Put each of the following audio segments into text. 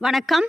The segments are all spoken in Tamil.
வணக்கம்.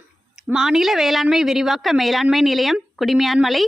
மாநில வேளாண்மை விரிவாக்க மேலாண்மை நிலையம் குடிமியான்மலை.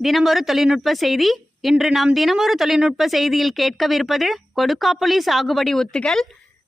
தினமொரு தொழில்நுட்ப செய்தி. இன்று நாம் தினமொரு தொழில்நுட்ப செய்தியில் கேட்கவிருப்பது கொடுக்காப்புளி சாகுபடி உத்திகள்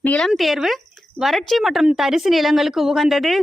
நிலம் தேர்வு வறட்சி மற்றும் தரிசு நிலங்களுக்கு உகந்தது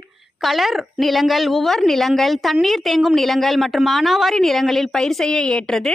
கலர் நிலங்கள் உவர் நிலங்கள் தண்ணீர் தேங்கும் நிலங்கள் மற்றும் மானாவாரி நிலங்களில் பயிர் செய்ய ஏற்றது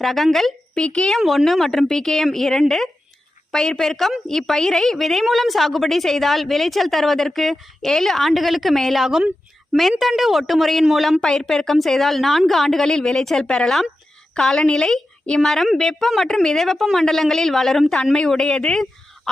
ரகங்கள் பிகேஎம் ஒன்று மற்றும் பிகேஎம் இரண்டு பயிர் பெருக்கம். இப்பயிரை விதை மூலம் சாகுபடி செய்தால் விளைச்சல் தருவதற்கு ஏழு ஆண்டுகளுக்கு மேலாகும். மென்தண்டு ஒட்டுமுறையின் மூலம் பயிர் பெருக்கம் செய்தால் நான்கு ஆண்டுகளில் விளைச்சல் பெறலாம். காலநிலை இம்மரம் வெப்ப மற்றும் மிதவெப்ப மண்டலங்களில் வளரும் தன்மை உடையது.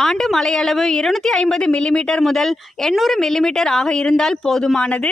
ஆண்டு மழையளவு இருநூத்தி ஐம்பது மில்லிமீட்டர் முதல் எண்ணூறு மில்லிமீட்டர் ஆக இருந்தால் போதுமானது.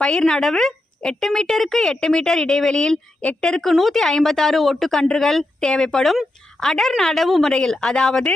பயிர் நடவு எட்டு மீட்டருக்கு எட்டு மீட்டர் இடைவெளியில் ஹெக்டருக்கு நூற்றி ஐம்பத்தாறு ஒட்டுக்கன்றுகள் தேவைப்படும். அடர் நடவு முறையில் அதாவது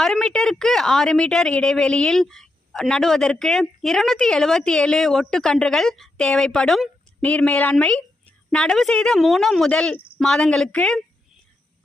ஆறு மீட்டருக்கு ஆறு மீட்டர் இடைவெளியில் நடுவதற்கு இருநூற்றி எழுபத்தி ஏழு ஒட்டுக்கன்றுகள் தேவைப்படும். நீர் மேலாண்மை நடவு செய்த மூணு முதல் மாதங்களுக்கு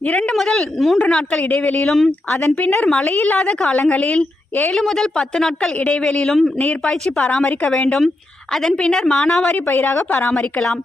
இரண்டு முதல் மூன்று நாட்கள் இடைவெளியிலும் அதன் பின்னர் மழையில்லாத காலங்களில் ஏழு முதல் பத்து நாட்கள் இடைவெளியிலும் நீர் பாய்ச்சி பராமரிக்க வேண்டும். அதன் பின்னர் மானாவாரி பயிராக பராமரிக்கலாம்.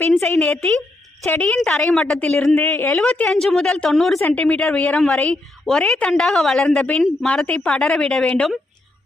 பின்சை நேர்த்தி செடியின் தரை மட்டத்திலிருந்து எழுபத்தி அஞ்சு முதல் தொண்ணூறு சென்டிமீட்டர் உயரம் வரை ஒரே தண்டாக வளர்ந்த பின் மரத்தை படர விட வேண்டும்.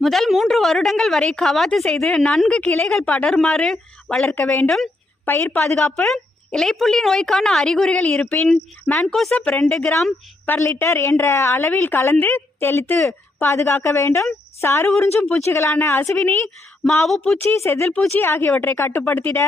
முதல் மூன்று வருடங்கள் வரை கவாத்து செய்து நன்கு கிளைகள் படருமாறு வளர்க்க வேண்டும். பயிர் பாதுகாப்பு இலைப்புள்ளி நோய்க்கான அறிகுறிகள் இருப்பின் மேன்கோசப் ரெண்டு கிராம் பர் லிட்டர் என்ற அளவில் கலந்து தெளித்து பாதுகாக்க வேண்டும். சாறு உறிஞ்சும் பூச்சிகளான அசுவினி மாவு பூச்சி செதில் பூச்சி ஆகியவற்றை கட்டுப்படுத்திட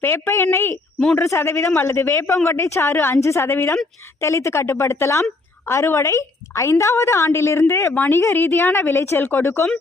வேப்ப எண்ணெய் மூன்று சதவீதம் அல்லது வேப்பங்கொட்டை சாறு அஞ்சு சதவீதம் தெளித்து கட்டுப்படுத்தலாம். அறுவடை ஐந்தாவது ஆண்டிலிருந்து வணிக ரீதியான விளைச்சல் கொடுக்கும்.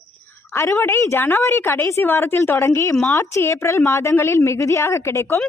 அறுவடை ஜனவரி கடைசி வாரத்தில் தொடங்கி மார்ச் ஏப்ரல் மாதங்களில் மிகுதியாக கிடைக்கும்.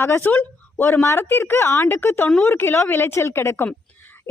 மகசூல் ஒரு மரத்திற்கு ஆண்டுக்கு தொண்ணூறு கிலோ விளைச்சல் கிடைக்கும்.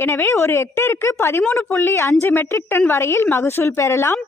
எனவே ஒரு ஹெக்டேருக்கு பதிமூணு புள்ளி அஞ்சு மெட்ரிக் டன் வரையில் மகசூல் பெறலாம்.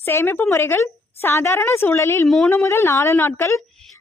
சேமிப்பு முறைகள் சாதாரண சூழலில் மூணு முதல் நாலு நாட்கள்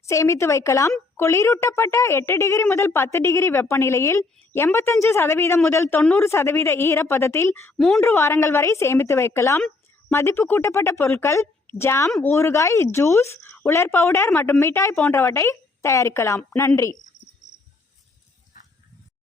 சேமித்து வைக்கலாம். குளிரூட்டப்பட்ட எட்டு டிகிரி முதல் பத்து டிகிரி வெப்பநிலையில் எண்பத்தஞ்சு சதவீதம் முதல் தொண்ணூறு சதவீத ஈரப்பதத்தில் மூன்று வாரங்கள் வரை சேமித்து வைக்கலாம். மதிப்பு கூட்டப்பட்ட பொருட்கள் ஜாம் ஊறுகாய் ஜூஸ் உலர் பவுடர் மற்றும் மிட்டாய் போன்றவற்றை தயாரிக்கலாம். நன்றி.